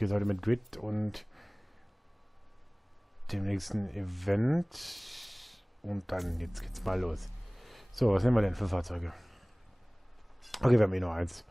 geht's heute mit Grid und dem nächsten Event. Und dann, jetzt geht's mal los. So, was nehmen wir denn für Fahrzeuge? Okay, wir haben eh noch eins.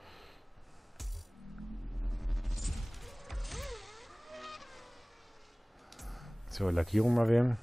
So, Lackierung mal wählen.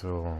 So.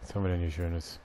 Was haben wir denn hier Schönes?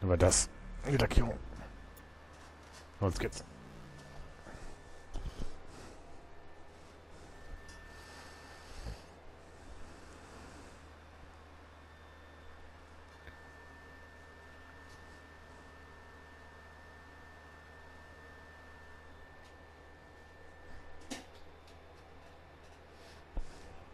Aber das. Die Lackierung. Los geht's.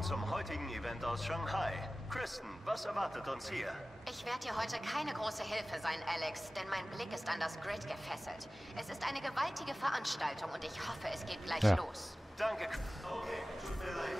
Willkommen zum heutigen Event aus Shanghai. Kristen, was erwartet uns hier? Ich werde dir heute keine große Hilfe sein, Alex, denn mein Blick ist an das Grid gefesselt. Es ist eine gewaltige Veranstaltung und ich hoffe, es geht gleich Ja. los. Danke. Okay, tut mir leid.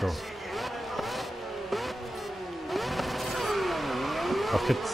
So. Auf geht's.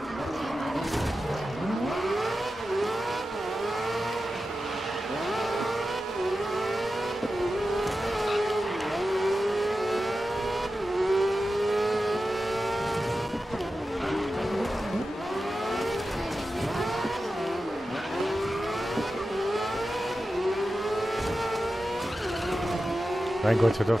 Mein Gott, hör doch.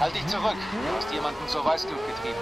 Halt dich zurück. Du hast jemanden zur Weißglut getrieben.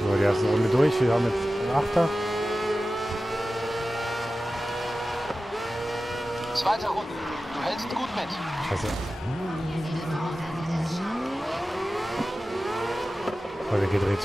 So, die erste Runde durch. Wir haben jetzt einen Achter. Zweite Runde. Gut mit. Scheiße. Weggedreht.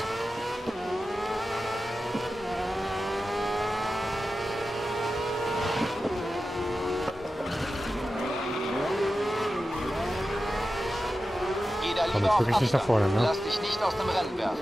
Geh da Komm lieber jetzt auf wirklich nicht nach vorne, ne? Lass dich nicht aus dem Rennen werfen.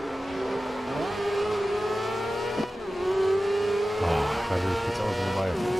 Oh, dadurch geht's außen vorbei.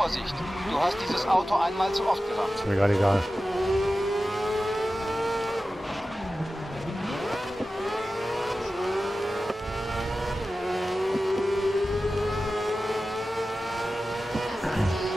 Vorsicht. Du hast dieses Auto einmal zu oft gerammt. Ist mir gerade egal.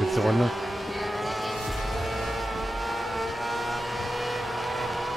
Letzte Runde.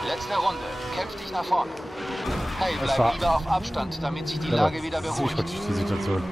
Letzte Runde. Kämpf dich nach vorne. Hey, bleib lieber auf Abstand, damit sich die Lage wieder ziemlich beruhigt. rutschig, die Situation.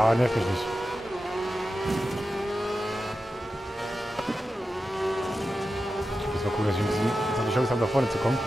Ah, nervt mich nicht. Ich muss mal gucken, dass ich ein bisschen dass die Chance habe, nach vorne zu kommen.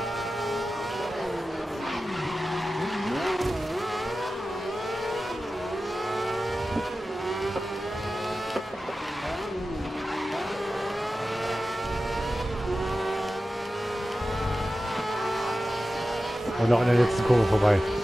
Und noch an der letzten Kurve vorbei.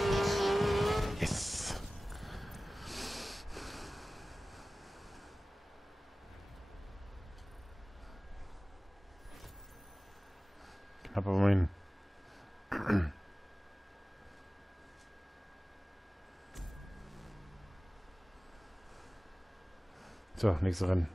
So, nächstes Rennen.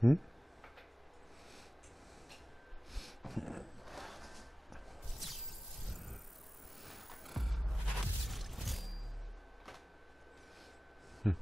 Hm? hm.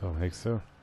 So, nächste.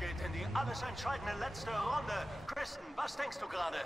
Geht in die alles entscheidende letzte Runde. Kristen, was denkst du gerade?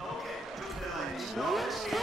Okay, tut mir leid. Geht.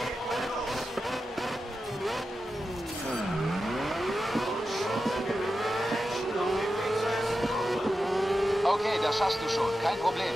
Okay, das hast du schon. Kein Problem.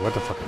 What the fuck? Das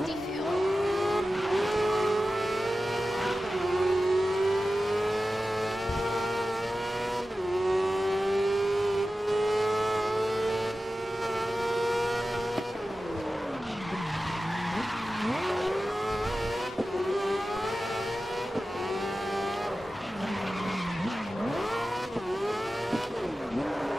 ist die Führung.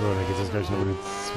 So, dann geht es jetzt gleich in Runde 2. Ist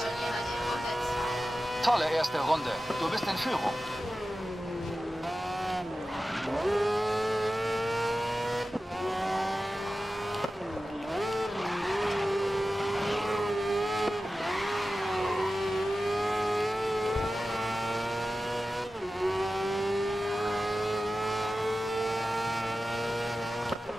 schon jemand in Runde zwei? Tolle erste Runde. Du bist in Führung.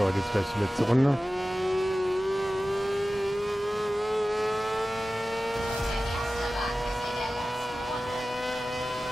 So, jetzt gleich die letzte Runde.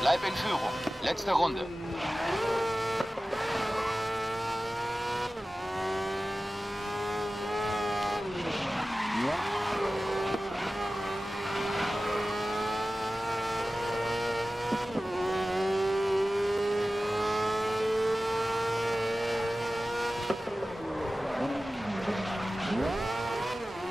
Bleib in Führung. Letzte Runde.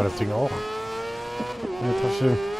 Wir das Ding auch in der Tasche.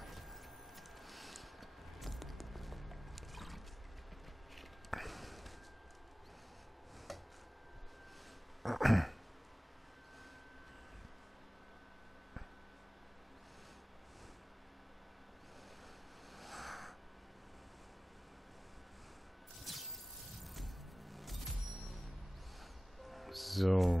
So.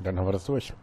Dann haben wir das durch.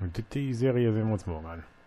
Und die Serie sehen wir uns morgen an.